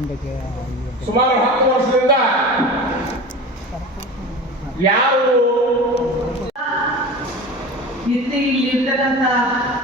ಗಂಟೆಗೆ ಸುಮಾರು ಹತ್ತು ವರ್ಷದಿಂದ ಯಾರು ಇತ್ತು ಇಲ್ಲಿರ್ತಕ್ಕಂಥ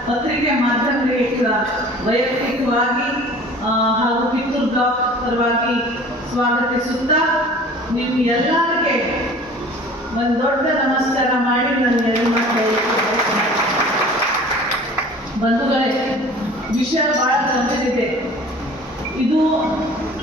ಪತ್ರಿಕೆ ಮಾಧ್ಯಮಗಳಿಗೆ ಕೂಡ ವೈಯಕ್ತಿಕವಾಗಿ ಹಾಗೂ ಕಿತ್ತೂರು ಬ್ಲಾಕ್ ಪರವಾಗಿ ಸ್ವಾಗತಿಸುತ್ತಾ ನಿಮ್ಮ ಎಲ್ಲರಿಗೆ ಒಂದು ದೊಡ್ಡ ನಮಸ್ಕಾರ ಮಾಡಿ ನನ್ನ ಬಂಧುಗಳೇ ವಿಷಯ ಬಹಳ ಗಂಭೀರಿದೆ ಇದು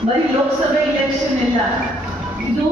ಬರೀ ಲೋಕಸಭೆ ಇಲೆಕ್ಷನ್ ಇಲ್ಲ. ಇದು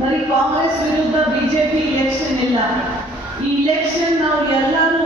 ಬರೀ ಕಾಂಗ್ರೆಸ್ ವಿರುದ್ಧ ಬಿಜೆಪಿ ಇಲೆಕ್ಷನ್ ಇಲ್ಲ. ಈ ಇಲೆಕ್ಷನ್ ನಾವು ಎಲ್ಲರೂ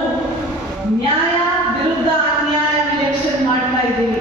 ನ್ಯಾಯ ವಿರುದ್ಧ ಅನ್ಯಾಯ ಇಲೆಕ್ಷನ್ ಮಾಡ್ತಾ ಇದ್ದೀವಿ.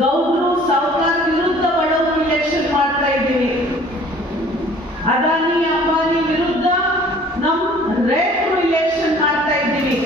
ಗೌಡ್ರು ಸಾವುಕಾರ ವಿರುದ್ಧ ಬಡವರು ಇಲೆಕ್ಷನ್ ಮಾಡ್ತಾ ಇದ್ದೀವಿ ಅದಾನಿ ಅಂಬಾನಿ ವಿರುದ್ಧ ನಮ್ ರೈತರು ಇಲೆಕ್ಷನ್ ಮಾಡ್ತಾ ಇದ್ದೀವಿ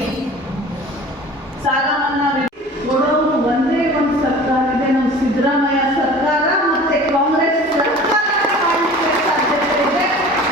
ಸಾಲ ಮನ್ನಾ ವಿ- ಕೊಡೋರು ಒಂದೇ ಒಂದು ಸರ್ಕಾರ ಇದೆ ನಮ್ಮ ಸಿದ್ದರಾಮಯ್ಯ ಸರ್ಕಾರ ಮತ್ತೆ ಕಾಂಗ್ರೆಸ್ ಸರ್ಕಾರ ಮಾಡಲಿಕ್ಕೆ ಸಾಧ್ಯತೆ ಇದೆ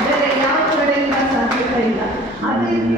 ಬೇರೆ ಯಾವ ಕಡೆಯಿಂದ ಸಾಧ್ಯತೆ ಇಲ್ಲ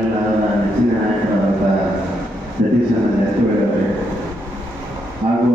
ಎಲ್ಲ ನೆಚ್ಚಿನ ನಾಯಕರಾದಂಥ ಸತೀಶ್ ಜಾರಕಿಹೊಳಿ ಹೇಳಿದ್ದಾರೆ ಹಾಗೂ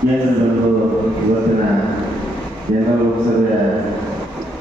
ಕೇಂದ್ರದಲ್ಲೂ ಇವತ್ತಿನ ಕೇಂದ್ರ ಲೋಕಸಭೆಯ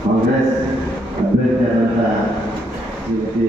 ಕಾಂಗ್ರೆಸ್ ಅಭ್ಯರ್ಥಿಯಾದಂಥ ಶ್ರೀಮತಿ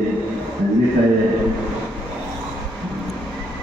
ಅಂಜಿತಾಯಿ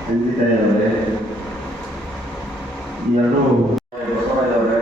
ಅಂಜಿತಾಯಿ ಅವರೇ ಎರಡು ಬಸವರಾಜ್ ಅವರೇ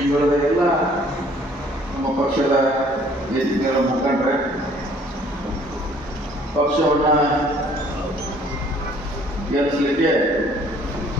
ಇವುಗಳದೆಲ್ಲ ನಮ್ಮ ಪಕ್ಷದ ವೇದಿಕೆಗಳ ಮುಖಂಡರೆ ಪಕ್ಷವನ್ನು ಗೆಲ್ಲಿಸಲಿಕ್ಕೆ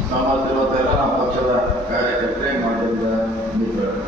ಸಾಮರ್ಥ್ಯವಂತೆಲ್ಲ ನಮ್ಮ ಪಕ್ಷದ ಕಾರ್ಯಕರ್ತರೆ ಮಾಡಿದ ಮಿತ್ರರು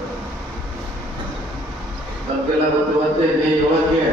ನಮಗೆಲ್ಲ ಗೊತ್ತಿರುವಂತೆ ಮೇ ಏಳಕ್ಕೆ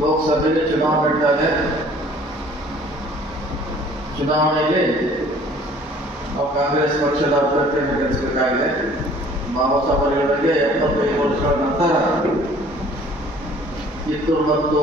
ಲೋಕಸಭೆಗೆ ಚುನಾವಣೆ ನಡೀತಾ ಇದೆ ಚುನಾವಣೆಯಲ್ಲಿ ನಾವು ಕಾಂಗ್ರೆಸ್ ಪಕ್ಷದ ಅಭ್ಯರ್ಥಿಯನ್ನು ಗೆಲ್ಲಿಸಬೇಕಾಗಿದೆ ಬಾಬಾ ಸಾಹೇಬ್ ಅವರಿಗೆ ಎಪ್ಪತ್ತೈದು ವರ್ಷಗಳ ನಂತರ ಕಿತ್ತೂರು ಮತ್ತು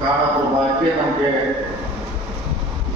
ಕಾಣಪುರ ಭಾಗಕ್ಕೆ ನಮಗೆ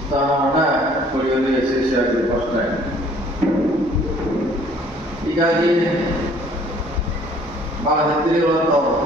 ಸ್ಥಾನವನ್ನು ಪಡೆಯುವಲ್ಲಿ ಯಶಸ್ವಿಯಾಗಿದೆ ಫಸ್ಟ್ ಟೈಮ್ ಹೀಗಾಗಿ ಭಾಳ ಹತ್ತಿರ ಇರುವಂಥವ್ರು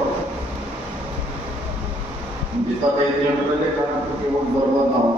ಇಪ್ಪತ್ತೈದು ಕಿಲೋಮೀಟರ್ ಕಾಣಪುರಕ್ಕೆ ಹೋಗಿ ಬರ್ಬೋದು ನಾವು